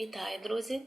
Вітаю, друзі!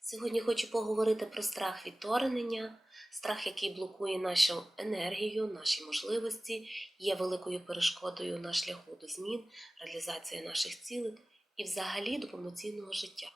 Сьогодні хочу поговорити про страх відторгнення, страх, який блокує нашу енергію, наші можливості, є великою перешкодою на шляху до змін, реалізації наших цілей і взагалі до повноцінного життя.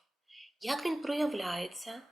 Як він проявляється,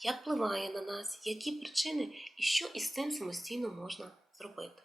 як впливає на нас, які причини і що із цим самостійно можна зробити.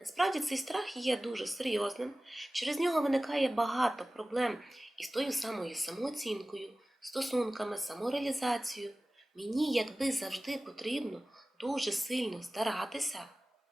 Насправді цей страх є дуже серйозним, через нього виникає багато проблем із тою самою самооцінкою, стосунками, самореалізацією. Мені, якби завжди потрібно дуже сильно старатися,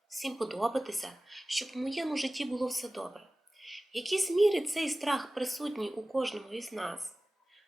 всім подобатися, щоб в моєму житті було все добре. В якійсь мірі цей страх присутній у кожного із нас.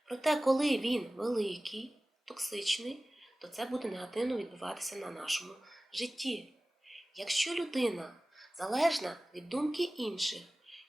Проте, коли він великий, токсичний, то це буде негативно відбуватися на нашому житті. Якщо людина залежна від думки інших,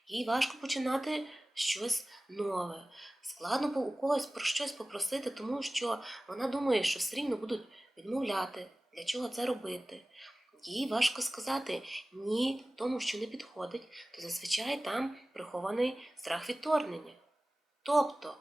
їй важко починати щось нове. Складно у когось про щось попросити, тому що вона думає, що все рівно будуть відмовляти, для чого це робити. Їй важко сказати ні тому, що не підходить, то зазвичай там прихований страх відторгнення. Тобто,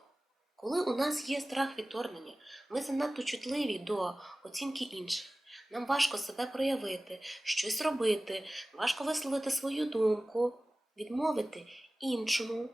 коли у нас є страх відторгнення, ми занадто чутливі до оцінки інших. Нам важко себе проявити, щось робити, важко висловити свою думку, відмовити іншому.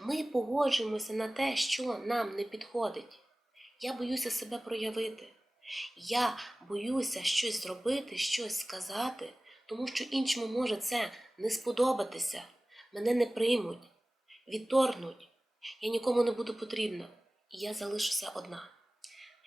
Ми погоджуємося на те, що нам не підходить. Я боюся себе проявити. Я боюся щось зробити, щось сказати, тому що іншому може це не сподобатися. Мене не приймуть, відторгнуть. Я нікому не буду потрібна, і я залишуся одна.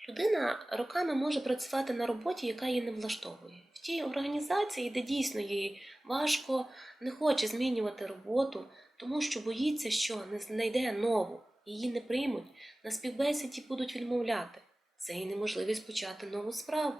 Людина роками може працювати на роботі, яка її не влаштовує. В тій організації, де дійсно їй важко, не хоче змінювати роботу, тому що боїться, що не знайде нову, її не приймуть, на співбесіді будуть відмовляти. Це і неможливість почати нову справу.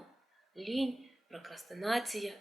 Лінь, прокрастинація,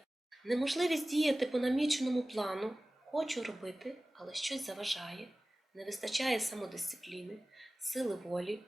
неможливість діяти по наміченому плану, хочу робити, але щось заважає, не вистачає самодисципліни, сили волі,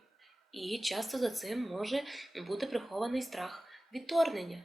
і часто за цим може бути прихований страх відторгнення.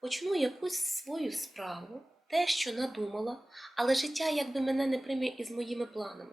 Почну якусь свою справу, те, що надумала, але життя якби мене не прийме із моїми планами.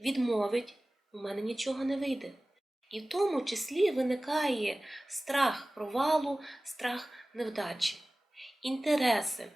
Відмовить, у мене нічого не вийде. І в тому числі виникає страх провалу, страх невдачі, інтереси,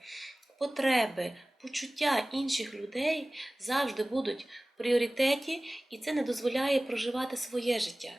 потреби, почуття інших людей завжди будуть в пріоритеті, і це не дозволяє проживати своє життя.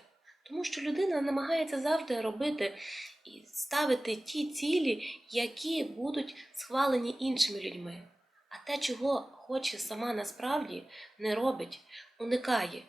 Тому що людина намагається завжди робити і ставити ті цілі, які будуть схвалені іншими людьми. А те, чого хоче сама насправді, не робить, уникає.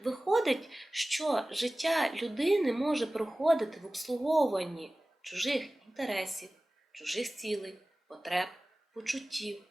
Виходить, що життя людини може проходити в обслуговуванні чужих інтересів, чужих цілей, потреб, почуттів.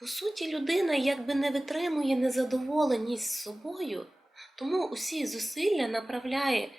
По суті, людина якби не витримує незадоволеність собою, тому усі зусилля направляє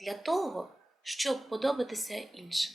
для того, щоб подобатися іншим.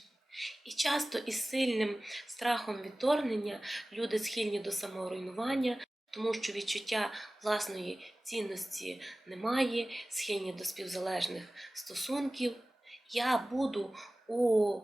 І часто із сильним страхом відторгнення люди схильні до саморуйнування, тому що відчуття власної цінності немає, схильні до співзалежних стосунків. Я буду у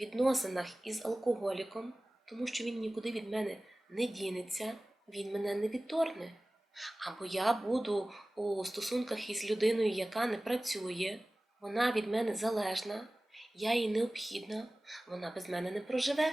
відносинах із алкоголіком, тому що він нікуди від мене не дінеться, він мене не відторгне. Або я буду у стосунках із людиною, яка не працює, вона від мене залежна, я їй необхідна, вона без мене не проживе.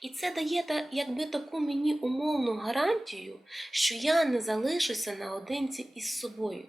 І це дає якби таку мені умовну гарантію, що я не залишуся наодинці із собою.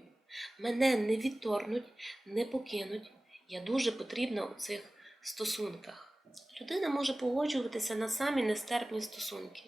Мене не відторгнуть, не покинуть. Я дуже потрібна у цих стосунках. Людина може погоджуватися на самі нестерпні стосунки.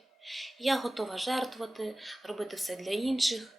Я готова жертвувати, робити все для інших,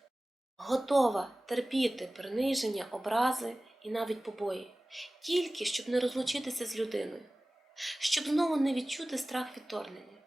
готова терпіти приниження, образи і навіть побої, тільки щоб не розлучитися з людиною, щоб знову не відчути страх відторгнення.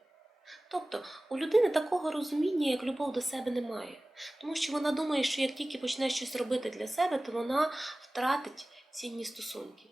Тобто у людини такого розуміння, як любов до себе, немає, тому що вона думає, що як тільки почне щось робити для себе, то вона втратить цінні стосунки.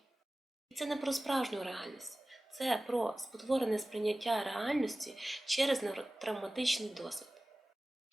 І це не про справжню реальність. Це про спотворене сприйняття реальності через травматичний досвід.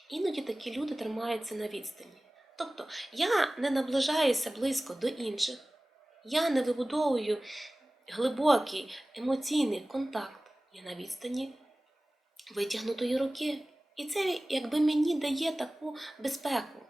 Іноді такі люди тримаються на відстані. Тобто я не наближаюся близько до інших, я не вибудовую глибокий емоційний контакт, я на відстані витягнутої руки. І це якби мені дає таку безпеку,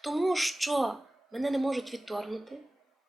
тому що мене не можуть відторгнути,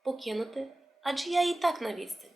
покинути, адже я і так на відстані.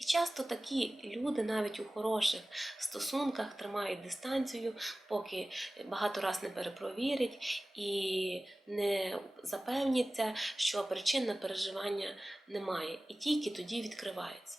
І часто такі люди навіть у хороших стосунках тримають дистанцію, поки багато раз не перепровірять і не запевняться, що причин на переживання немає, і тільки тоді відкриваються.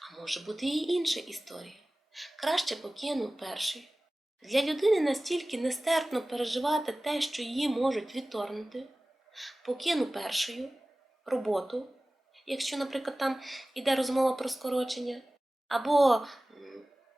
А може бути і інша історія. Краще покину перший. Для людини настільки нестерпно переживати те, що її можуть відторгнути, покину першою роботу, якщо, наприклад, там іде розмова про скорочення, або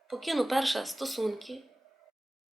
покину перша стосунки,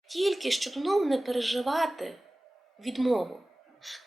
тільки щоб знову не переживати відмову.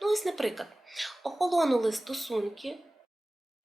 Ну, ось, наприклад, охолонули стосунки,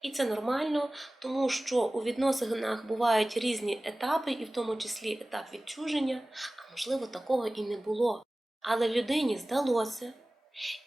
і це нормально, тому що у відносинах бувають різні етапи, і в тому числі етап відчуження, а можливо, такого і не було. Але людині здалося,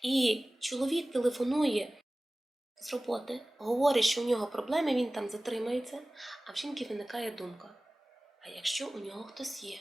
і чоловік телефонує з роботи, говорить, що у нього проблеми, він там затримається, а в жінки виникає думка: а якщо у нього хтось є?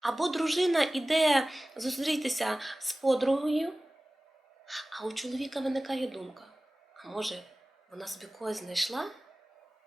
Або дружина іде зустрітися з подругою, а у чоловіка виникає думка: а може, вона собі когось знайшла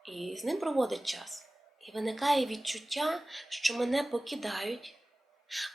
і з ним проводить час. І виникає відчуття, що мене покидають,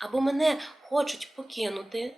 або мене хочуть покинути,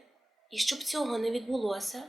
і щоб цього не відбулося,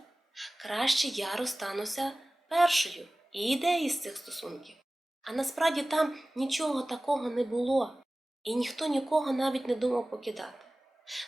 краще я розстануся першою і йде із цих стосунків. А насправді там нічого такого не було, і ніхто нікого навіть не думав покидати.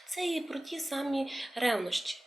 Це і про ті самі ревнощі.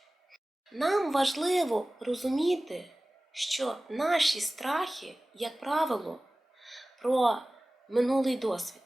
Нам важливо розуміти, що наші страхи, як правило, про минулий досвід,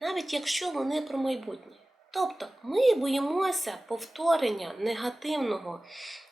навіть якщо вони про майбутнє. Тобто ми боїмося повторення негативного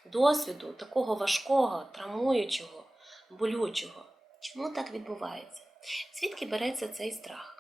досвіду, такого важкого, травмуючого, болючого. Чому так відбувається? Звідки береться цей страх?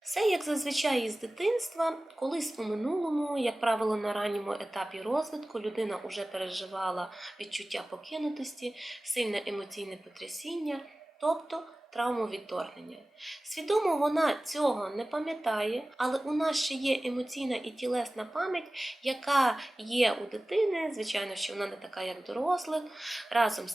Все як зазвичай із дитинства, колись у минулому, як правило, на ранньому етапі розвитку людина вже переживала відчуття покинутості, сильне емоційне потрясіння, тобто травму відторгнення. Свідомо вона цього не пам'ятає, але у нас ще є емоційна і тілесна пам'ять, яка є у дитини, звичайно, що вона не така, як дорослих. Разом з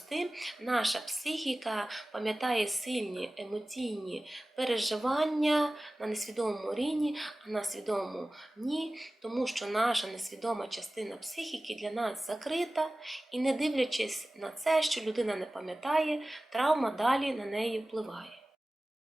тим, наша психіка пам'ятає сильні емоційні переживання на несвідомому рівні, а на свідомому ні, тому що наша несвідома частина психіки для нас закрита, і не дивлячись на це, що людина не пам'ятає, травма далі на неї впливає.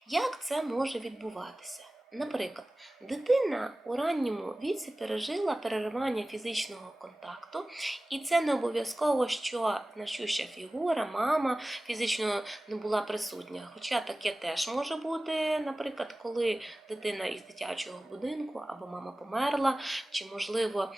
Як це може відбуватися? Наприклад, дитина у ранньому віці пережила переривання фізичного контакту, і це не обов'язково, що значуща фігура, мама фізично не була присутня. Хоча таке теж може бути, наприклад, коли дитина із дитячого будинку або мама померла, чи, можливо,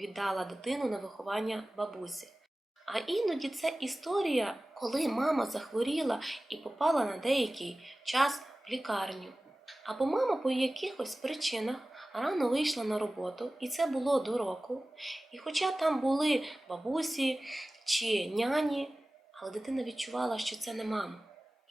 віддала дитину на виховання бабусі. А іноді це історія, коли мама захворіла і попала на деякий час в лікарню. Або мама по якихось причинах рано вийшла на роботу, і це було до року. І хоча там були бабусі чи няні, але дитина відчувала, що це не мама.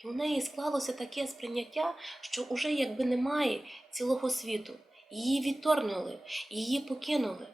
І у неї склалося таке сприйняття, що уже якби немає цілого світу. Її відторгнули, її покинули.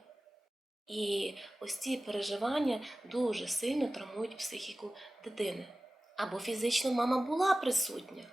І ось ці переживання дуже сильно травмують психіку дитини. Або фізично мама була присутня,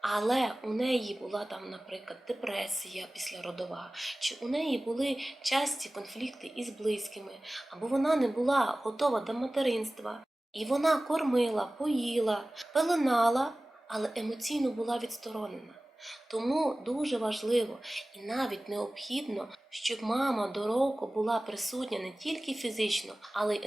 але у неї була там, наприклад, депресія післяродова, чи у неї були часті конфлікти із близькими, або вона не була готова до материнства, і вона кормила, поїла, пеленала, але емоційно була відсторонена. Тому дуже важливо і навіть необхідно, щоб мама до року була присутня не тільки фізично, але й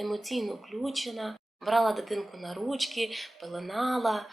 емоційно включена, брала дитинку на ручки, пеленала,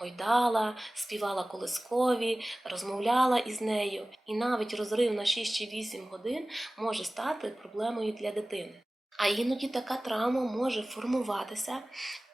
гойдала, співала колискові, розмовляла із нею. І навіть розрив на 6 чи 8 годин може стати проблемою для дитини. А іноді така травма може формуватися,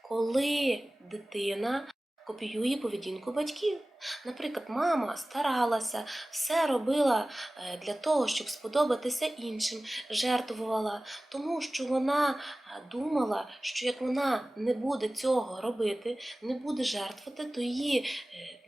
коли дитина копіює поведінку батьків. Наприклад, мама старалася, все робила е, для того, щоб сподобатися іншим, жертвувала, тому що вона е, думала, що як вона не буде цього робити, не буде жертвувати, то її е,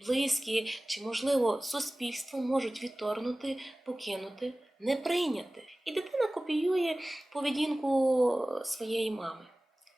близькі чи, можливо, суспільство можуть відторгнути, покинути, не прийняти. І дитина копіює поведінку своєї мами.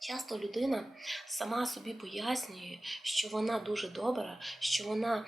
Часто людина сама собі пояснює, що вона дуже добра, що вона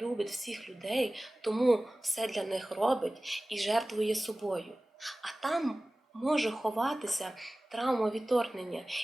любить всіх людей, тому все для них робить і жертвує собою. А там може ховатися травма.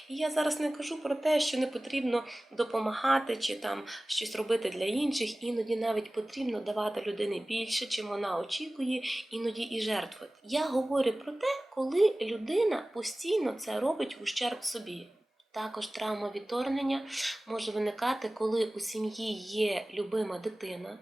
І я зараз не кажу про те, що не потрібно допомагати чи там щось робити для інших. Іноді навіть потрібно давати людині більше, чим вона очікує, іноді і жертвувати. Я говорю про те, коли людина постійно це робить в ущерб собі. Також травма відторгнення може виникати, коли у сім'ї є любима дитина.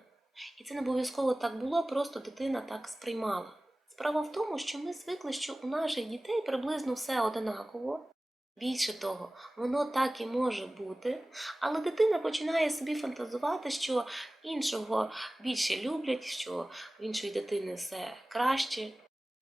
І це не обов'язково так було, просто дитина так сприймала. Справа в тому, що ми звикли, що у наших дітей приблизно все одинаково. Більше того, воно так і може бути, але дитина починає собі фантазувати, що іншого більше люблять, що в іншої дитини все краще.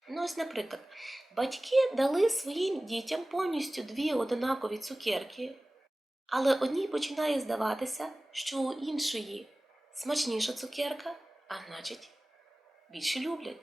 Ну, ось, наприклад, батьки дали своїм дітям повністю дві одинакові цукерки, але одній починає здаватися, що у іншої смачніша цукерка, а значить, більше люблять.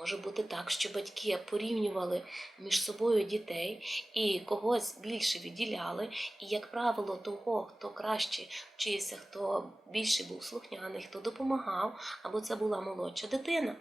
Може бути так, що батьки порівнювали між собою дітей і когось більше відділяли, і, як правило, того, хто краще вчився, хто більше був слухняний, хто допомагав, або це була молодша дитина.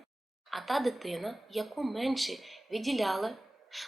А та дитина, яку менше відділяли,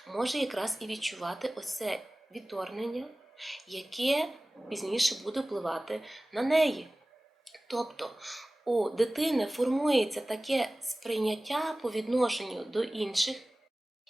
може якраз і відчувати ось це відторгнення, яке пізніше буде впливати на неї. Тобто у дитини формується таке сприйняття по відношенню до інших,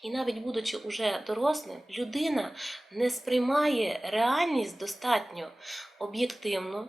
і навіть будучи уже дорослим, людина не сприймає реальність достатньо об'єктивно.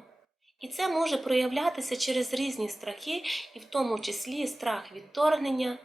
І це може проявлятися через різні страхи, і в тому числі страх відторгнення,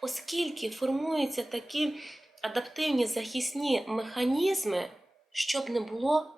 оскільки формуються такі адаптивні захисні механізми, щоб не було,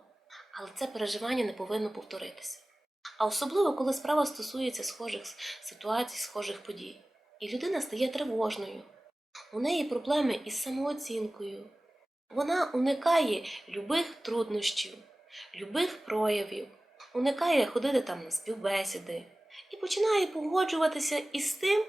але це переживання не повинно повторитися. А особливо, коли справа стосується схожих ситуацій, схожих подій. І людина стає тривожною. У неї проблеми із самооцінкою. Вона уникає любих труднощів, любих проявів, уникає ходити там на співбесіди і починає погоджуватися із тим,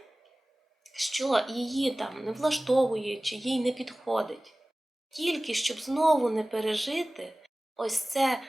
що її там не влаштовує чи їй не підходить. Тільки щоб знову не пережити ось це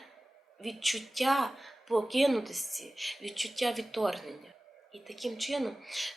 відчуття покинутості, відчуття відторгнення. І таким чином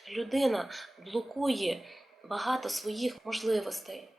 людина блокує багато своїх можливостей,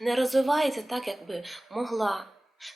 не розвивається так, як би могла,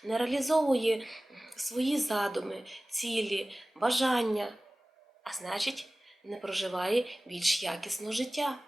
не реалізовує свої задуми, цілі, бажання, а значить, не проживає більш якісно життя.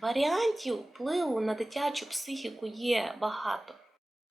Варіантів впливу на дитячу психіку є багато.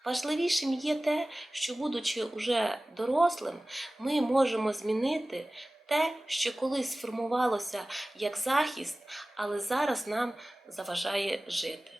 Важливішим є те, що, будучи уже дорослим, ми можемо змінити те, що колись сформувалося як захист, але зараз нам заважає жити.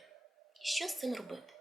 І що з цим робити?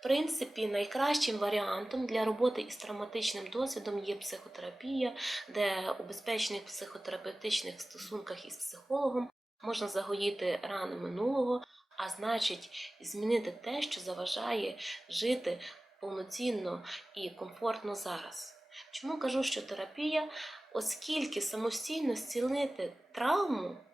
В принципі, найкращим варіантом для роботи із травматичним досвідом є психотерапія, де у безпечних психотерапевтичних стосунках із психологом можна загоїти рани минулого, а значить, змінити те, що заважає жити повноцінно і комфортно зараз. Чому кажу, що терапія, оскільки самостійно зцілити травму,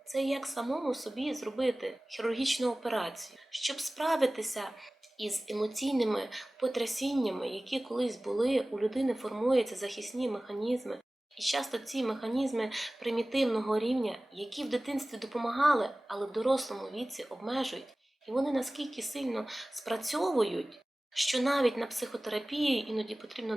це як самому собі зробити хірургічну операцію, щоб справитися із емоційними потрясіннями, які колись були, у людини формуються захисні механізми. І часто ці механізми примітивного рівня, які в дитинстві допомагали, але в дорослому віці обмежують, і вони наскільки сильно спрацьовують, що навіть на психотерапії іноді потрібно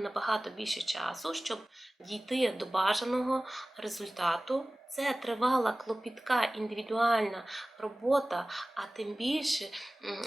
набагато більше часу, щоб дійти до бажаного результату. Це тривала клопітка індивідуальна робота, а тим більше,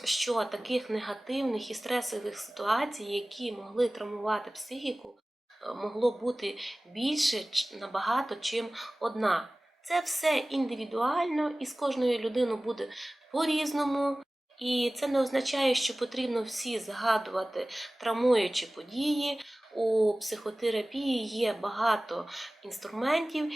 що таких негативних і стресових ситуацій, які могли травмувати психіку, е, могло бути більше набагато, чим одна. Це все індивідуально, і з кожною людиною буде по-різному. І це не означає, що потрібно всі згадувати травмуючі події. У психотерапії є багато інструментів,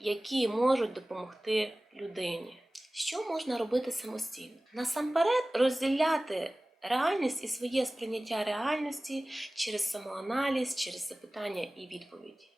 які можуть допомогти людині. Що можна робити самостійно? Насамперед розділяти реальність і своє сприйняття реальності через самоаналіз, через запитання і відповіді.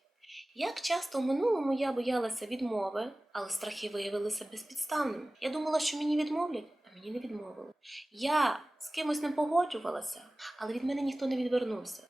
Як часто в минулому я боялася відмови, але страхи виявилися безпідставними. Я думала, що мені відмовлять, мені не відмовили. Я з кимось не погоджувалася, але від мене ніхто не відвернувся.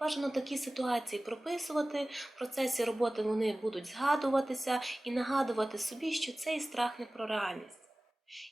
Бажано такі ситуації прописувати, в процесі роботи вони будуть згадуватися і нагадувати собі, що цей страх не про реальність.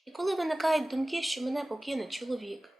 І коли виникають думки, що мене покине чоловік,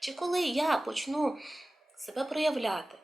чи коли я почну себе проявляти,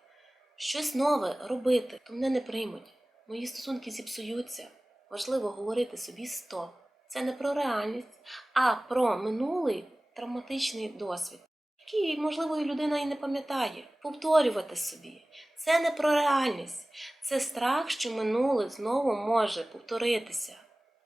щось нове робити, то мене не приймуть, мої стосунки зіпсуються. Важливо говорити собі стоп. Це не про реальність, а про минулий травматичний досвід, який, можливо, і людина і не пам'ятає. Повторювати собі. Це не про реальність, це страх, що минуле знову може повторитися.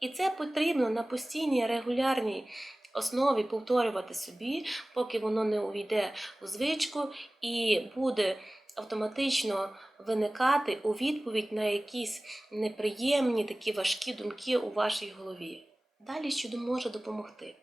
І це потрібно на постійній регулярній основі повторювати собі, поки воно не увійде у звичку і буде автоматично виникати у відповідь на якісь неприємні такі важкі думки у вашій голові. Далі що може допомогти?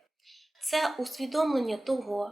Це усвідомлення того,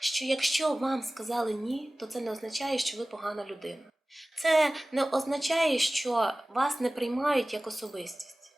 що якщо вам сказали ні, то це не означає, що ви погана людина. Це не означає, що вас не приймають як особистість.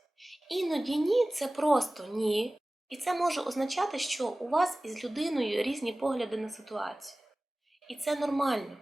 Іноді ні це просто ні. І це може означати, що у вас із людиною різні погляди на ситуацію. І це нормально,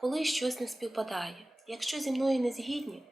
коли щось не співпадає. Якщо зі мною не згідні,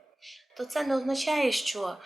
то це не означає, що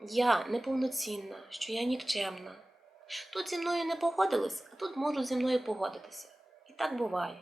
я неповноцінна, що я нікчемна. Тут зі мною не погодились, а тут можуть зі мною погодитися. І так буває.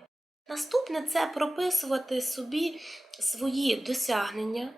Наступне це прописувати собі свої досягнення,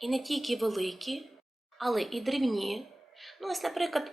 і не тільки великі, але і дрібні. Ну, ось, наприклад,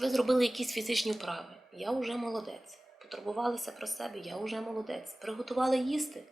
ви зробили якісь фізичні вправи. Я вже молодець. Потурбувалися про себе, я вже молодець. Приготували їсти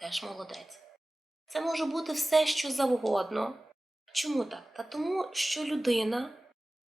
теж молодець. Це може бути все, що завгодно. Чому так? Та тому, що людина,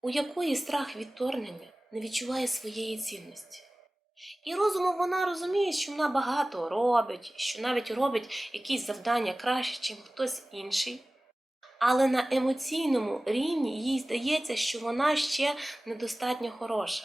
у якої страх відторгнення, не відчуває своєї цінності. І розумом вона розуміє, що вона багато робить, що навіть робить якісь завдання краще, ніж хтось інший. Але на емоційному рівні їй здається, що вона ще недостатньо хороша.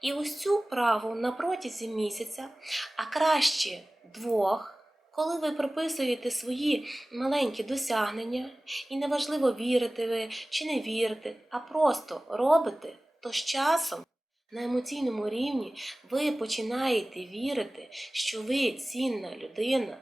І ось цю праву на протязі місяця, а краще двох, коли ви прописуєте свої маленькі досягнення, і неважливо вірите ви чи не вірите, а просто робите, то з часом на емоційному рівні ви починаєте вірити, що ви цінна людина,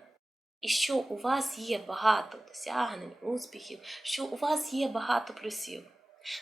і що у вас є багато досягнень, успіхів, що у вас є багато плюсів.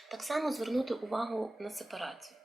Так само звернути увагу на сепарацію.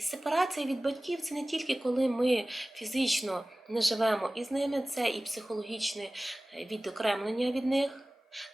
І сепарація від батьків це не тільки коли ми фізично не живемо із ними, це і психологічне е, відокремлення від них,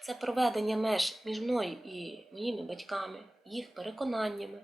це проведення меж між мною і моїми батьками, їх переконаннями,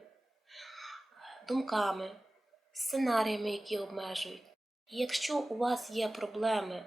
думками, сценаріями, які обмежують. І якщо у вас є проблеми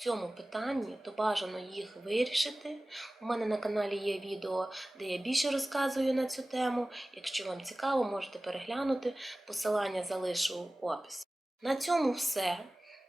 цьому питанні, то бажано їх вирішити. У мене на каналі є відео, де я більше розказую на цю тему. Якщо вам цікаво, можете переглянути. Посилання залишу в описі. На цьому все.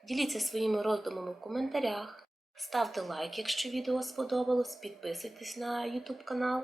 Діліться своїми роздумами в коментарях. Ставте лайк, якщо відео сподобалось, підписуйтесь на YouTube канал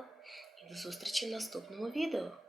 і до зустрічі в наступному відео.